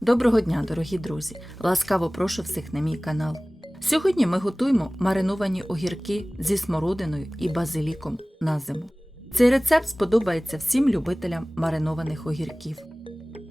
Доброго дня, дорогі друзі! Ласкаво прошу всіх на мій канал. Сьогодні ми готуємо мариновані огірки зі смородиною і базиліком на зиму. Цей рецепт сподобається всім любителям маринованих огірків.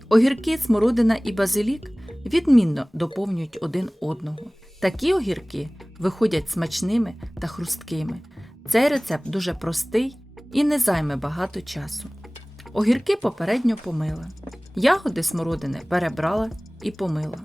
Огірки, смородина і базилік відмінно доповнюють один одного. Такі огірки виходять смачними та хрусткими. Цей рецепт дуже простий і не займе багато часу. Огірки попередньо помила. Ягоди смородини перебрала і помила.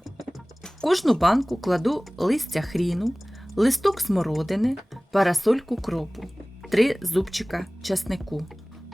В кожну банку кладу листя хріну, листок смородини, парасольку кропу, три зубчика часнику,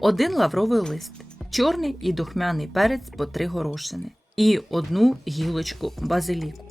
один лавровий лист, чорний і духмяний перець по три горошини і одну гілочку базиліку.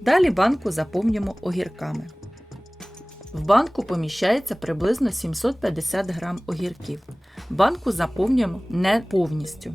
Далі банку заповнюємо огірками. В банку поміщається приблизно 750 грам огірків. Банку заповнюємо не повністю.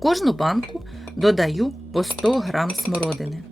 Кожну банку додаю по 100 грам смородини.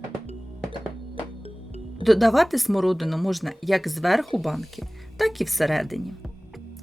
Додавати смородину можна як зверху банки, так і всередині.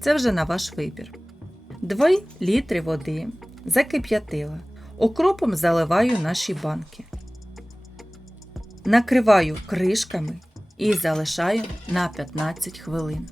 Це вже на ваш вибір. 2 літри води закип'ятила. Окропом заливаю наші банки. Накриваю кришками і залишаю на 15 хвилин.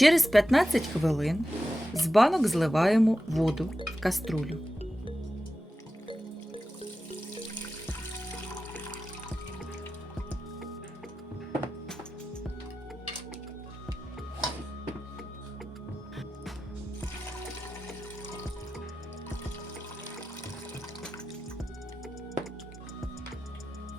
Через 15 хвилин з банок зливаємо воду в каструлю.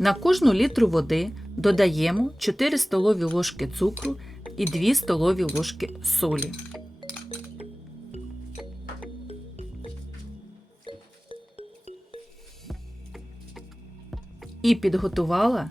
На кожну літру води додаємо 4 столові ложки цукру і 2 столові ложки солі. І підготувала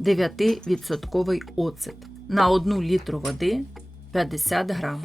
9% оцет на 1 літру води 50 грам.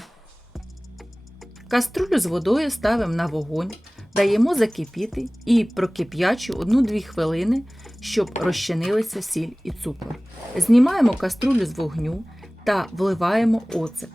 Каструлю з водою ставимо на вогонь, даємо закипіти і прокип'ячу 1-2 хвилини, щоб розчинилися сіль і цукор. Знімаємо каструлю з вогню та вливаємо оцет.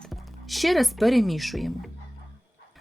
Ще раз перемішуємо.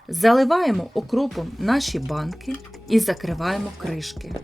Заливаємо окропом наші банки і закриваємо кришки.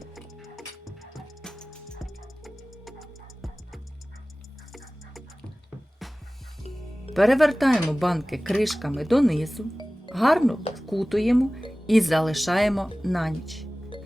Перевертаємо банки кришками донизу, гарно вкутуємо і залишаємо на ніч.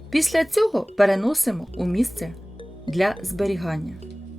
Після цього переносимо у місце для зберігання.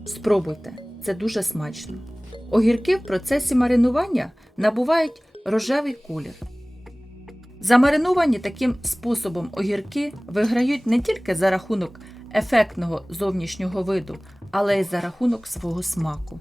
Спробуйте, це дуже смачно. Огірки в процесі маринування набувають рожевий колір. Замариновані таким способом огірки виграють не тільки за рахунок ефектного зовнішнього виду, але й за рахунок свого смаку.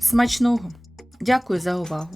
Смачного! Дякую за увагу!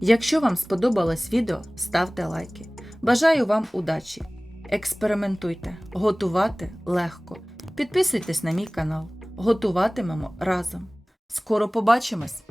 Якщо вам сподобалось відео, ставте лайки. Бажаю вам удачі! Експериментуйте, готувати легко. Підписуйтесь на мій канал. Готуватимемо разом. Скоро побачимось!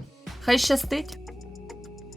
Хай щастить!